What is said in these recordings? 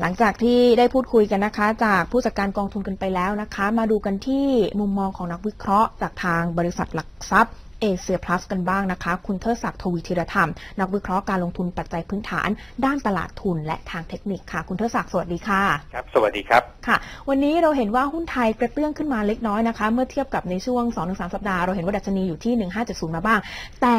หลังจากที่ได้พูดคุยกันนะคะ จากผู้จัดการกองทุนกันไปแล้วนะคะ มาดูกันที่มุมมองของนักวิเคราะห์จากทางบริษัทหลักทรัพย์ เอเชียพลัสกันบ้างนะคะ คุณเทิดศักดิ์ทวีธีรธรรม นักวิเคราะห์การลงทุนปัจจัยพื้นฐาน ด้านตลาดทุนและทางเทคนิคค่ะ คุณเทิดศักดิ์สวัสดีค่ะ ครับ สวัสดีครับ ค่ะ วันนี้เราเห็นว่าหุ้นไทยกระเตื้องขึ้นมาเล็กน้อยนะคะ เมื่อเทียบกับในช่วง 2-3 สัปดาห์ เราเห็นว่าดัชนีอยู่ที่ 1570มาบ้าง แต่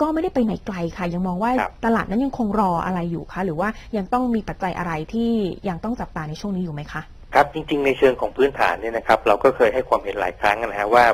ก็ไม่ได้ไปไหนไกลค่ะ ยังมองว่าครับตลาดนั้นยังคงรออะไรอยู่คะ หรือว่ายังต้องมีปัจจัยอะไรที่ยังต้องจับตาในช่วงนี้อยู่ไหมคะ ครับจริง ๆ ในเชิงของพื้นฐานเนี่ยนะครับ เราก็เคยให้ความเห็นหลายครั้งนะฮะว่า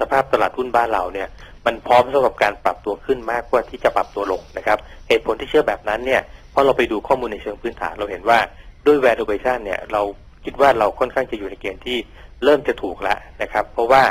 สภาพตลาดหุ้นบ้านเราเนี่ยมันพร้อมสำหรับการปรับตัวขึ้นมากกว่าที่จะปรับตัวลงนะครับเหตุผลที่เชื่อแบบนั้นเนี่ยเพราะเราไปดูข้อมูลในเชิงพื้นฐานเราเห็นว่าด้วย valuation เนี่ยเราคิดว่าเราค่อนข้างจะอยู่ในเกณฑ์ที่เริ่มจะถูกแล้วนะครับ เพราะว่า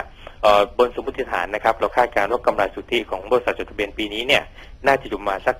บนสมมติฐานนะครับ เราคาดการณ์ว่ากำไรสุทธิของบริษัทจดทะเบียนปีนี้เนี่ยน่าจะอยู่มาสัก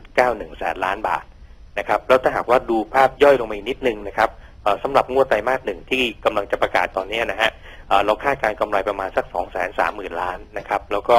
9.91แสนล้านบาทนะครับแล้วถ้าหากว่าดูภาพย่อยลงมาอีกนิดนึงนะครับ สำหรับงวดไตรมาสหนึ่งที่กำลังจะประกาศตอนนี้นะฮะเราคาดการณ์กำไรประมาณสัก2 3 0 0 0 0ล้านนะครับ แล้วก็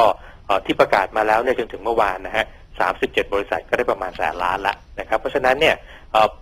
ที่ประกาศมาแล้วเนี่ยจนถึงเมื่อวานนะฮะ37บริษัทก็ได้ประมาณแสนล้านละนะครับ เพราะฉะนั้นเนี่ย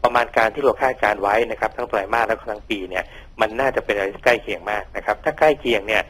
ประมาณการที่เราคาดการไว้นะครับทั้งไตรมาสและทั้งปีเนี่ยมันน่าจะเป็นอะไรใกล้เคียงมากนะครับ ถ้าใกล้เคียงเนี่ย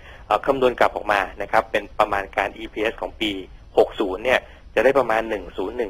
คำนวณกลับออกมานะครับเป็นประมาณการ EPS ของปี 60 เนี่ยจะได้ประมาณ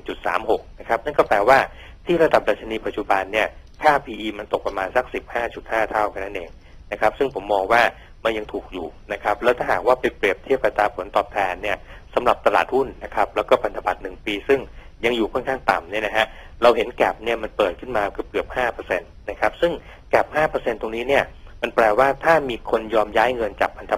101.36 นะครับนั่นก็แปลว่าที่ระดับดัชนีปัจจุบันเนี่ย ค่า PE มันตกประมาณสัก 15.5 เท่ากันนั่นเองนะครับซึ่งผมมองว่ามันยังถูกอยู่นะครับแล้วถ้าหากว่าไปเปรียบเทียบกับอัตราผลตอบแทนเนี่ยสำหรับตลาดหุ้นนะครับแล้วก็พันธบัตรหนึ่งปี ซึ่งยังอยู่ค่อนข้างต่ำเนี่ยนะฮะเราเห็นแกลบเนี่ยมันเปิดขึ้นมาเกือบเกือบ5%นะครับซึ่งแกลบ5%ตรงนี้เนี่ยมันแปลว่าถ้ามีคนยอมย้ายเงินจากพันธ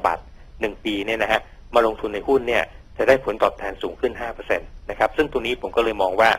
บัตรหนึ่งปีเนี่ยนะฮะมาลงทุนในหุ้นเนี่ยจะได้ผลตอบแทนสูงขึ้น5%นะครับซึ่งตรงนี้ผมก็เลยมองว่า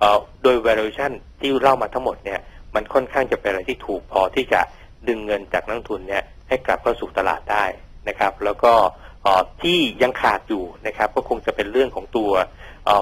เอ่อโดย valuation ที่เล่ามาทั้งหมดเนี่ย มันค่อนข้างจะเป็นอะไรที่ถูกพอที่จะดึงเงินจากนักทุนเนี่ยให้กลับเข้าสู่ตลาดได้นะครับ แล้วก็ที่ยังขาดอยู่นะครับ ก็คงจะเป็นเรื่องของตัว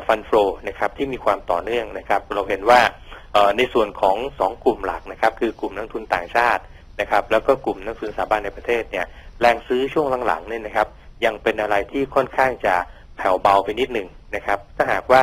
ฟันโฟนะครับที่มีความต่อเนื่องนะครับ เราเห็นว่าในส่วนของสองกลุ่มหลักนะครับ คือกลุ่มนักทุนต่างชาตินะครับ แล้วก็กลุ่มนักทุนสถาบันในประเทศเนี่ยแรงซื้อช่วงหลังๆเนี่ยนะครับ ยังเป็นอะไรที่ค่อนข้างจะแผ่วเบาไปนิดหนึ่งนะครับ ถ้าหากว่า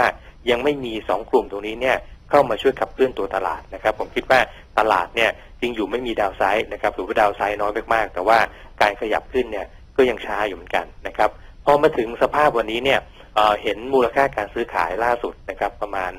ยังไม่มีสองกลุ่มตรงนี้เนี่ย เข้ามาช่วยขับเคลื่อนตัวตลาดนะครับ ผมคิดว่าตลาดเนี่ยจริงอยู่ไม่มีดาวไซด์นะครับหรือว่าดาวไซด์น้อยมากๆแต่ว่าการขยับขึ้นเนี่ยก็ยังช้าอยู่เหมือนกันนะครับพอมาถึงสภาพวันนี้เนี่ยเเห็นมูลค่าการซื้อขายล่าสุดนะครับ ประมาณ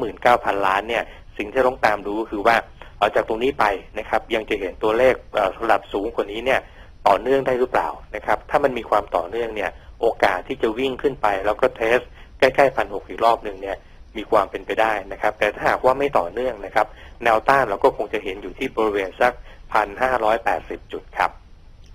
39,000 ล้านเนี่ยสิ่งที่ต้องตามดูก็คือว่าอ่อจากตรงนี้ไปนะครับ ยังจะเห็นตัวเลขเอ่อระดับสูงกว่านี้เนี่ยต่อเนื่องได้หรือเปล่านะครับ ถ้ามันมีความต่อเนื่องเนี่ยโอกาสที่จะวิ่งขึ้นไป แล้วก็เทสใกล้ๆพันหกอีกรอบหนึ่งเนี่ย มีความเป็นไปได้นะครับ แต่ถ้าหากว่าไม่ต่อเนื่องนะครับ แนวต้านเราก็คงจะเห็นอยู่ที่บริเวณสักพันห้าร้อยแปดสิบจุดครับ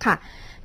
ค่ะ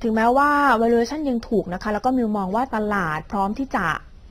ถึงแม้ว่า valuation ยังถูกนะคะ แล้วก็มิวมองว่าตลาดพร้อมที่จะ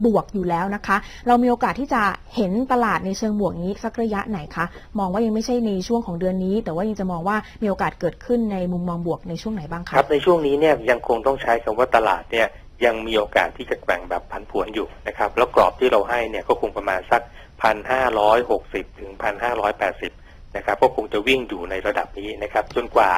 บวกอยู่แล้วนะคะ เรามีโอกาสที่จะเห็นตลาดในเชิงบวกนี้สักระยะไหนคะ มองว่ายังไม่ใช่ในช่วงของเดือนนี้ แต่ว่ายังจะมองว่ามีโอกาสเกิดขึ้นในมุมมองบวกในช่วงไหนบ้างคคะรับ ในช่วงนี้เนี่ยยังคงต้องใช้คำว่าตลาดเนี่ย ยังมีโอกาสที่จะแกว่งแบบผันผวนอยู่นะครับ แล้วกรอบที่เราให้เนี่ยก็คงประมาณสักพันห้าร้อยหกสิบถึงพันห้าร้อยแปดสิบนะครับ ก็คงจะวิ่งอยู่ในระดับนี้นะครับ จนกว่า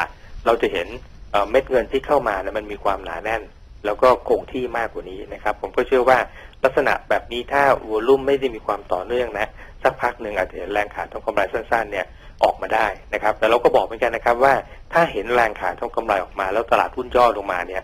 เราจะเห็นเเม็ดเงินที่เข้ามาเนี่ยมันมีความหนาแน่น แล้วก็คงที่มากกว่านี้นะครับ ผมก็เชื่อว่าลักษณะแบบนี้ถ้าวอลุ่มไม่ได้มีความต่อเนื่องนะ สักพักหนึ่งอาจจะเห็นแรงขายทองกำไรสั้นๆเนี่ยออกมาได้นะครับ แต่เราก็บอกเหมือนกันนะครับว่าถ้าเห็นแรงขายทองกำไรออกมา แล้วตลาดหุ้นย่อลงมาเนี่ย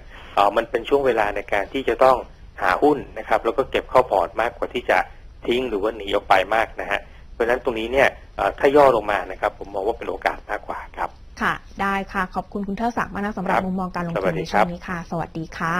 มันเป็นช่วงเวลาในการที่จะต้องหาหุ้นนะครับ แล้วก็เก็บเข้าพอร์ตมากกว่าที่จะทิ้งหรือว่าหนีออกไปมากนะฮะเพราะฉะนั้นตรงนี้เนี่ยเอ่อถ้าย่อลงมานะครับ ผมมองว่าเป็นโอกาสมากกว่าครับ ค่ะ ได้ค่ะ ขอบคุณคุณเทิดศักดิ์มากนะสำหรับครับมุมมองการลงทุนในช่วงนี้ค่ะ สวัสดีครับ สวัสดีค่ะ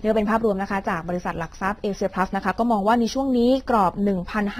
นี่ก็เป็นภาพรวมนะคะจากบริษัทหลักทรัพย์เอเชียพลัสนะคะก็มองว่าในช่วงนี้กรอบ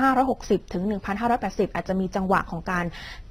1,560 ถึง 1,580 อาจจะมีจังหวะของการ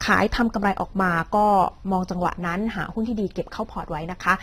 ขายทำกำไรออกมา ก็มองจังหวะนั้นหาหุ้นที่ดีเก็บเข้าพอร์ตไว้นะคะ